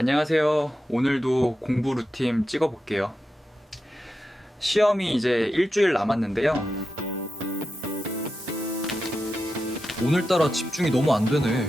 안녕하세요. 오늘도 공부 루틴 찍어볼게요. 시험이 이제 일주일 남았는데요. 오늘따라 집중이 너무 안 되네.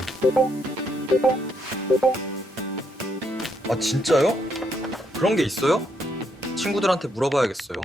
아, 진짜요? 그런 게 있어요? 친구들한테 물어봐야겠어요.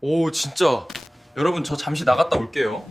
오, 진짜. 여러분, 저 잠시 나갔다 올게요.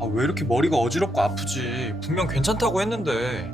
아, 왜 이렇게 머리가 어지럽고 아프지? 분명 괜찮다고 했는데.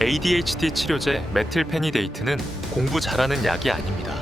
ADHD 치료제 메틸페니데이트는 공부 잘하는 약이 아닙니다.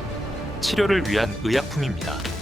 치료를 위한 의약품입니다.